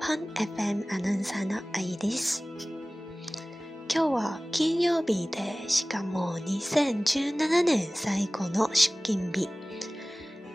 パン FM アナウンサーのあいです。今日は金曜日で、しかも2017年最後の出勤日。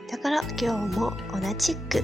だから今日も同じく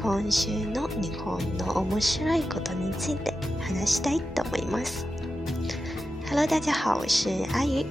今週の日本の面白いことについて話したいと思います。Hello，大家好，我是阿鱼。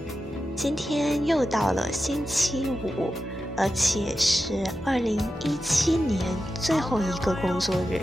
今天又到了星期五。而且是二零一七年最后一个工作日。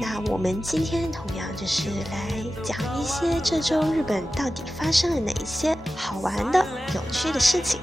那我们今天同样就是来讲一些这周日本到底发生了哪一些好玩的、有趣的事情。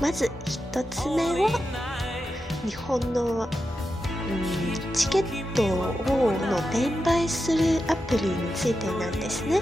まず一つ目は日本のうんチケットをの転売するアプリについてなんですね。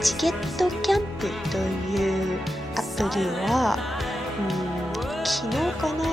チケットキャンプというアプリは、うん昨日かな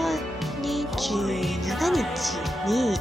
27日に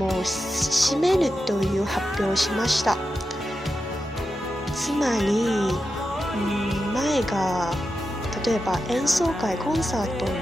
もう閉めるという発表をしましたつまり前が例えば演奏会コンサートの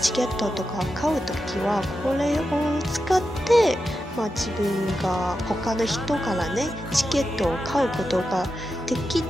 チケットとか買う時はこれを使って、まあ、自分が他の人からねチケットを買うことができる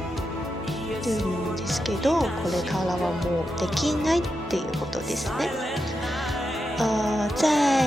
んですけどこれからはもうできないっていうことですね。呃，在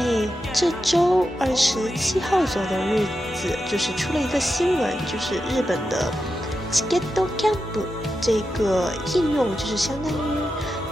这周二十七号左右的日子，就是出了一个新闻，就是日本的 Ticket Camp 这个应用，就是相当于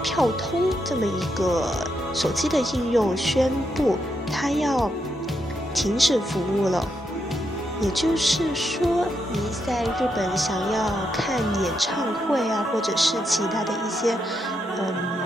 票通这么一个手机的应用，宣布它要停止服务了。也就是说，你在日本想要看演唱会啊，或者是其他的一些嗯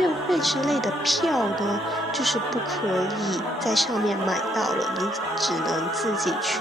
乐会之类的票呢，就是不可以在上面买到了，你只能自己去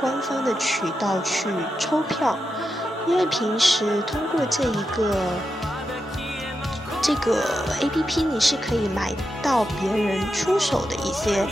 官方的渠道去抽票，因为平时通过这一个这个 A P P，你是可以买到别人出手的一些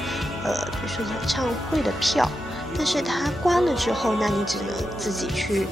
呃，比如说演唱会的票。但是它关了之后，那你只能自己去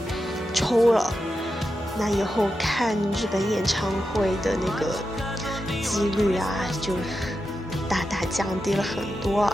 抽了。那以后看日本演唱会的那个几率啊，就大大降低了很多。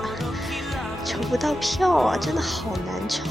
抽不到票啊，真的好难抽。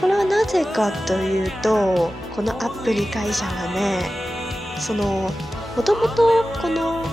これはなぜかというと、このアプリ会社はね、そのもともとこの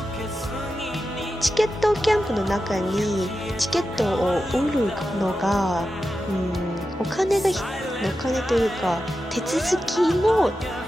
チケットキャンプの中にチケットを売るのが、うん、お金がお金というか手続きの、うん、金あの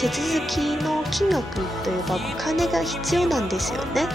手続きの金額というかお金が必要なんですよね。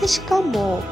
でしかも、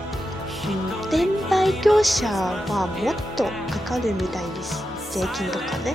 うん、転売業者はもっとかかるみたいです税金とかね。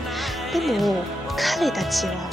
でも彼たちは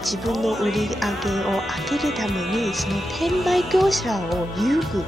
自分の売り上げを上げるためにその転売業者を優遇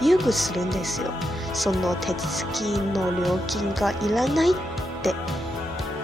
優遇するんですよその手続きの料金がいらないって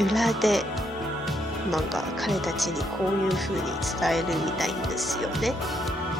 裏でなんか彼たちにこういう風に伝えるみたいんですよね。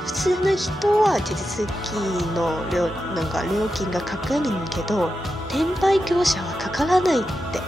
普通の人は手続きの料なんか料金がかかるんけど転売業者はかからないって。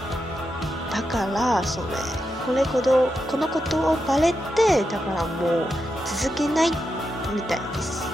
だからそれこれほどこのことをバレてだからもう続けないみたいです。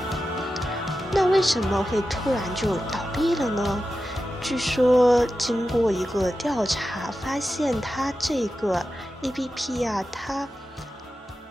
那为什么会突然就倒闭了呢？据说经过一个调查，发现它这个 A P P 啊，它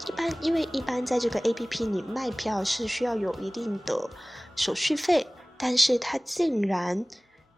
一般因为一般在这个 A P P 你卖票是需要有一定的手续费，但是它竟然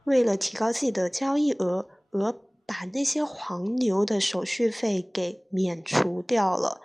为了提高自己的交易额而把那些黄牛的手续费给免除掉了，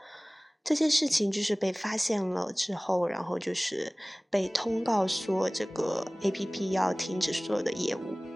这件事情就是被发现了之后，然后就是被通告说这个 A P P 要停止所有的业务。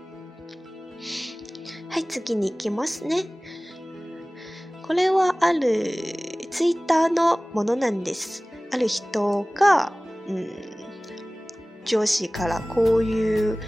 はい、次に行きますね。これはあるツイッターのものなんです。ある人が、うん、上司からこういう、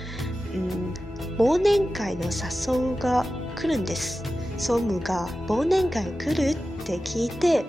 うん、忘年会の誘うが来るんです総務が忘年会来るって聞いて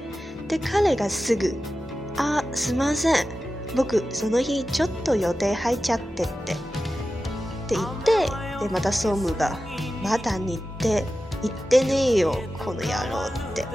で彼がすぐ「あすいません僕その日ちょっと予定入っちゃって」ってって言ってでまた総務が「まだにって言ってねえよこの野郎」って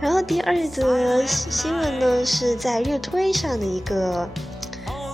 然后第二则新闻呢，是在日推上的一个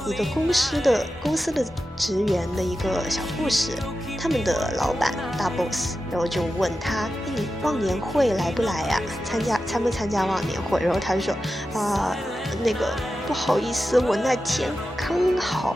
一个公司的公司的职员的一个小故事。他们的老板大 boss，然后就问他：“你忘年会来不来呀？参加参不参加忘年会？”然后他就说：“啊，那个不好意思，我那天刚好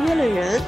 约了人。”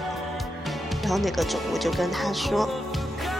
然后那个总务就跟他说：“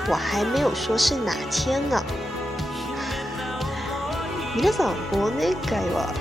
我还没有说是哪天呢。”皆さん忘年会は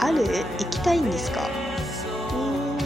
ある行きたいんですか？うん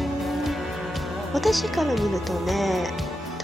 私から見るとね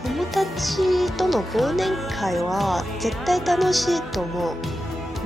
友達との忘年会は絶対楽しいと思う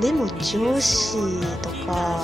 でも上司とか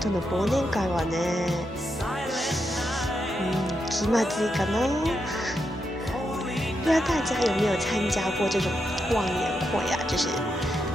との忘年会はねうん気まずいかな不知道大家有没有参加过这种忘年会啊？就是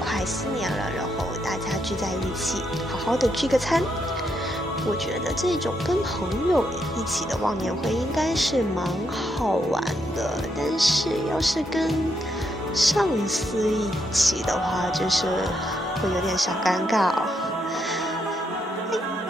快四年了，然后大家聚在一起，好好的聚个餐。我觉得这种跟朋友一起的忘年会应该是蛮好玩的，但是要是跟上司一起的话，就是会有点小尴尬哦。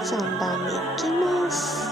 上班に行きます。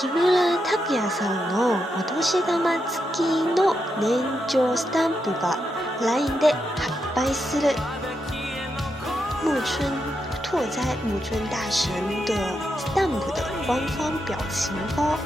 木村拓哉さんのお年玉付きの年長スタンプが LINE で発売する。木村拓哉木村大神的 Stamp 的官方表情包，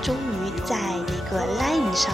终于在那个 Line 上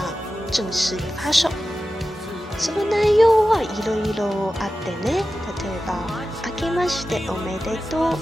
正式发售。その内容はいろいろあってね、例えば「明けましておめでとう」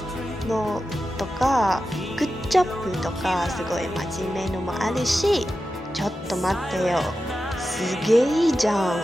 のとか「グッジョブ」とかすごい真面目のもあるし「ちょっと待ってよすげえいいじゃん」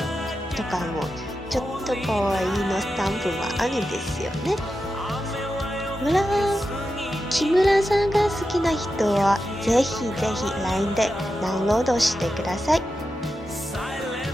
とかもちょっと可愛いいのスタンプもあるんですよね。ほら木村さんが好きな人はぜひぜひ LINE でダウンロードしてください。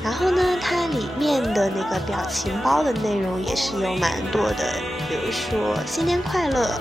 然后呢，它里面的那个表情包的内容也是有蛮多的，比如说新年快乐，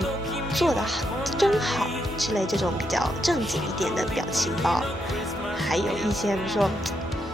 嗯，做的好，真好之类这种比较正经一点的表情包，还有一些比如说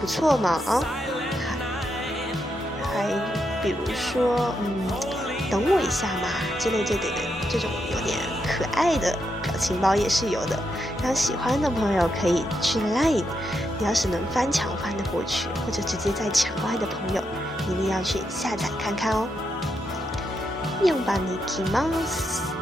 不错嘛啊。还比如说，嗯，等我一下嘛，之类这类的这种有点可爱的表情包也是有的。然后喜欢的朋友可以去 Line，你要是能翻墙翻得过去，或者直接在墙外的朋友，一定要去下载看看哦。日本に来ます。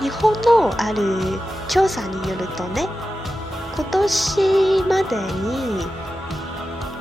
日本のある調査によるとね、今年までに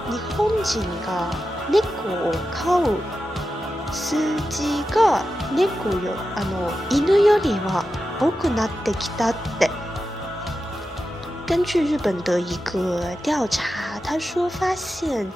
日本人が猫を飼う数字が猫よあの犬よりは多くなってきたって。根据日本的一个调查，他说发现，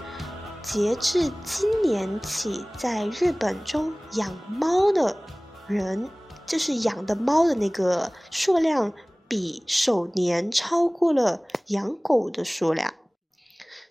截至今年起，在日本中养猫的人，就是养的猫的那个数量，比首年超过了养狗的数量。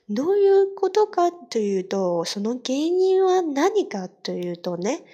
どういうことかというと、その原因は何かというとね、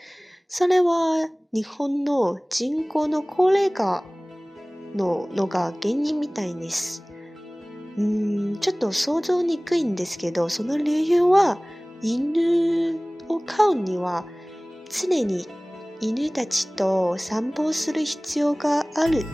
それは日本の人口の高齢化ののが原因みたいです。うん、ちょっと想像にくいんですけど、その理由は犬を飼うには常に犬たちと散歩する必要がある。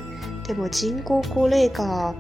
でも人口高齢化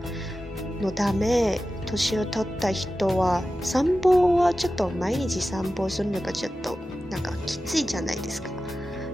のため年を取った人は散歩はちょっと毎日散歩するのがちょっとなんかきついじゃないですか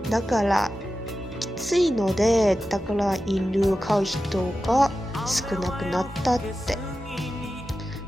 だからきついのでだから犬を飼う人が少なくなったって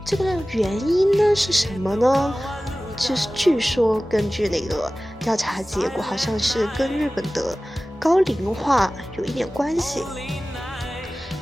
这个原因呢是什么呢？就是据说根据那个调查结果，好像是跟日本的高龄化有一点关系。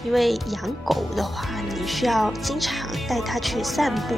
因为养狗的话，你需要经常带它去散步，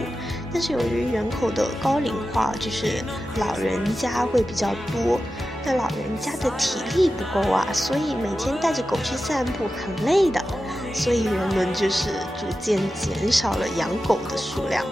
但是由于人口的高龄化，就是老人家会比较多，那老人家的体力不够啊，所以每天带着狗去散步很累的，所以人们就是逐渐减少了养狗的数量，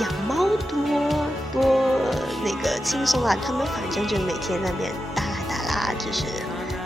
养猫多多那个轻松啊，他们反正就每天那边哒啦哒啦，就是。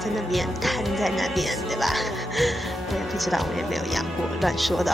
在那边瘫在那边，对吧？我也不知道，我也没有养过，乱说的。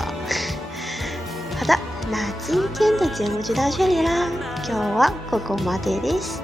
好的，那今天的节目就到这里啦。今日はここまでです。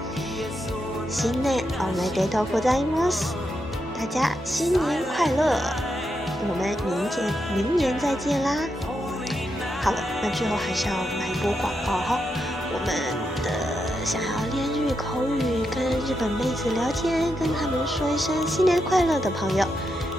新年おめでとうございます！大家新年快乐！我们明天明年再见啦！好了，那最后还是要买一波广告哈。 我们的想要练日语口语、跟日本妹子聊天、跟他们说一声新年快乐的朋友，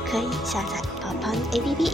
可以下载泡泡 APP。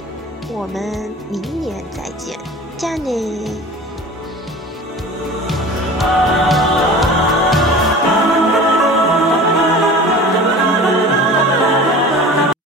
我们明年再见，加呢。